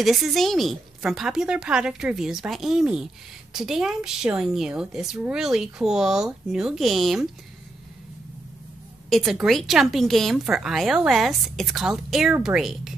Hi, this is Amy from Popular Product Reviews by Amy. Today I'm showing you this really cool new game. It's a great jumping game for iOS. It's called Air Break.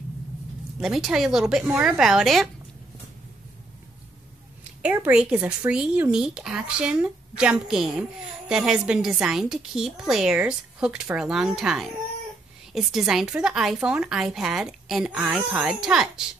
Let me tell you a little bit more about it. Air Break is a free, unique action jump game that has been designed to keep players hooked for a long time. It's designed for the iPhone, iPad, and iPod Touch.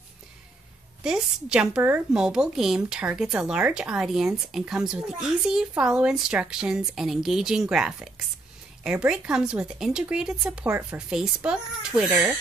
This jumper mobile game targets a large audience and comes with easy follow instructions and engaging graphics. Air Break comes with integrated support for Facebook, Twitter,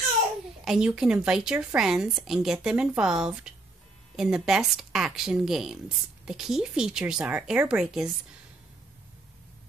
and you can invite your friends and get them involved in the best action games. The key features are Air Break is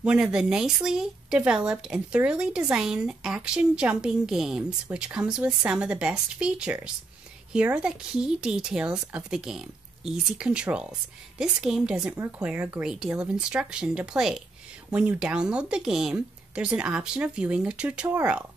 one of the nicely developed and thoroughly designed action jumping games, which comes with some of the best features. Here are the key details of the game. Easy controls. This game doesn't require a great deal of instruction to play. When you download the game, there's an option of viewing a tutorial.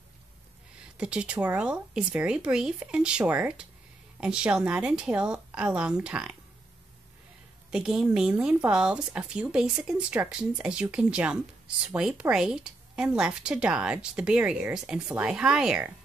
The tutorial is very brief and short and shall not entail a long time. The game mainly involves a few basic instructions as you can jump, swipe right and left to dodge the barriers and fly higher.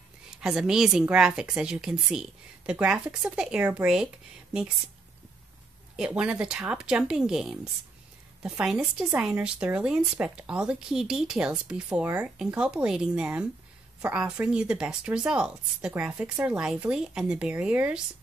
Has amazing graphics as you can see. The graphics of the air Airbrake makes it one of the top jumping games. The finest designers thoroughly inspect all the key details before inculpating them for offering you the best results. The graphics are lively and the barriers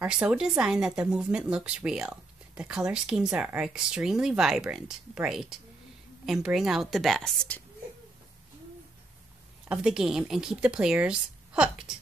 are so designed that the movement looks real. The color schemes are, are extremely vibrant, bright, and bring out the best of the game and keep the players hooked.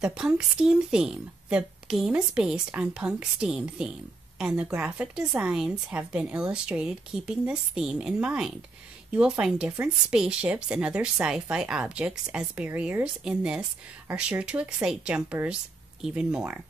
The Punk Steam theme. The game is based on Punk Steam theme, and the graphic designs have been illustrated keeping this theme in mind. You will find different spaceships and other sci fi objects as barriers in this are sure to excite jumpers even more.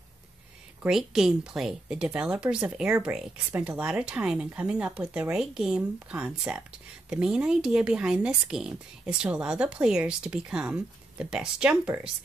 Great gameplay. The developers of Air Break spent a lot of time in coming up with the right game concept. The main idea behind this game is to allow the players to become the best jumpers.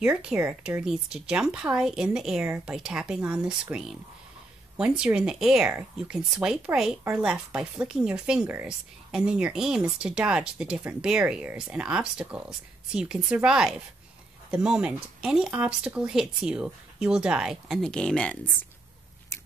Your character needs to jump high in the air by tapping on the screen. Once you're in the air, you can swipe right or left by flicking your fingers, and then your aim is to dodge the different barriers and obstacles so you can survive. The moment any obstacle hits you, you will die and the game ends.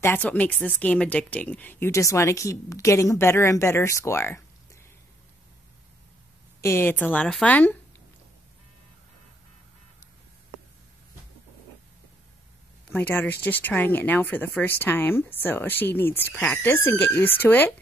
That's what makes this game addicting. You just want to keep getting a better and better score. It's a lot of fun. My daughter's just trying it now for the first time, so she needs to practice and get used to it.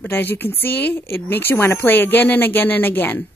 But as you can see, it makes you want to play again and again and again.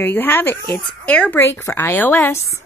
Here you have it. It's Air Break for iOS.